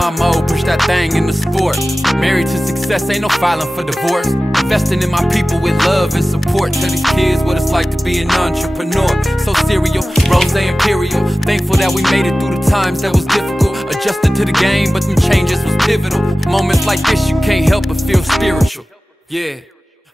grind mode, push that thing in the sport. Married to success, ain't no filing for divorce. Investing in my people with love and support. Tell these kids what it's like to be an entrepreneur. So serial, Rose Imperial. Thankful that we made it through the times that was difficult. Adjusted to the game, but them changes was pivotal. Moments like this, you can't help but feel spiritual. Yeah.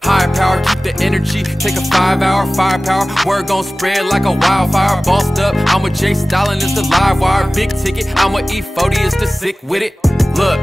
Higher power, keep the energy. Take a five hour firepower. Word gon' spread like a wildfire. Bossed up, I'm a Jay Stalin is the live wire. Big ticket, I'm a E40 is the sick with it. Look,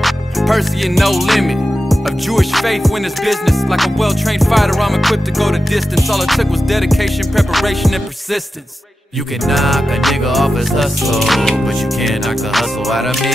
Percy and no limit. Of Jewish faith when it's business. Like a well trained fighter, I'm equipped to go the distance. All it took was dedication, preparation, and persistence. You can knock a nigga off his hustle, but you can't knock the hustle out of me.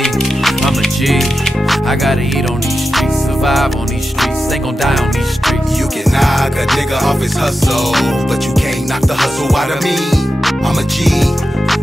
I'm a G, I gotta eat on streets, survive on these streets, ain't gon' die on these streets. You can knock a nigga off his hustle, but you can't knock the hustle out of me. I'm a G,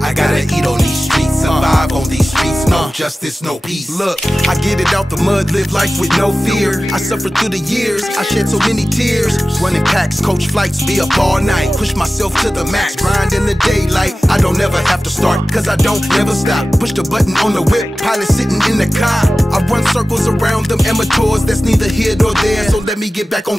I gotta eat on these streets, survive on these streets, no justice, no peace. Look, I get it out the mud, live life with no fear. I suffered through the years, I shed so many tears. Running packs, coach flights, be up all night, push myself to the max, grind in the daylight. I don't ever have to start, cause I don't never stop. Push the button on the whip, pilot sitting in the car. I run circles around them amateurs, that's neither here nor there, so let me get back on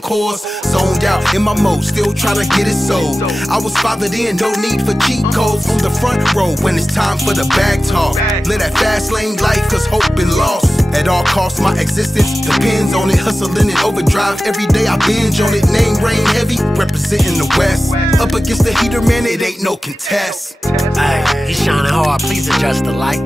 course. Zoned out in my mode, still trying to get it sold. I was fathered in, no need for cheat codes on the front row when it's time for the bag talk. Live that fast lane life, cause hope been lost. At all costs, my existence depends on it. Hustling in overdrive, every day I binge on it. Name rain heavy, representing the West. Up against the heater, man, it ain't no contest. Hey, shining hard, please adjust the light.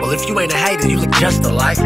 Well, if you ain't a hater, you look just alike.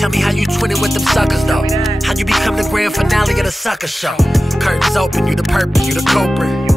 Tell me how you twinning with them suckers, though. How you become the grand finale of the sucker show. Curtains open, you the purpose, you the culprit.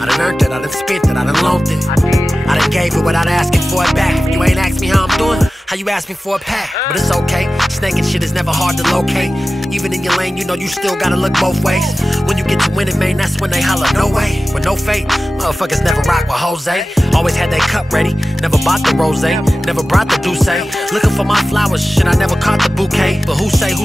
I done earned it, I done spent it, I done loaned it. I done gave it without asking for it back. If you ain't asked me how I'm doing, how you ask me for a pack? But it's okay, snaking shit is never hard to locate. Even in your lane, you know you still gotta look both ways. When you get to winning, man, that's when they holler, no way. With no fate, motherfuckers never rock with Jose. Always had that cup ready, never bought the rose, never brought the douce. Looking for my flowers, shit, I never caught the bouquet. But who say who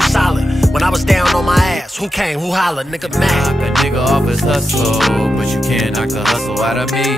solid? When I was down on my ass, who came, who hollered, nigga mad. Knock a nigga off his hustle, but you can't knock the hustle out of me.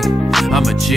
I'm a G,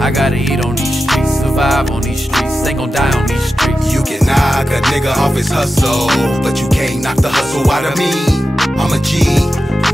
I gotta eat on these streets, survive on these streets, ain't gon' die on these streets. You can knock a nigga off his hustle, but you can't knock the hustle out of me. I'm a G,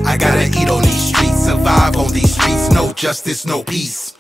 I gotta eat on these streets, survive on these streets, no justice, no peace.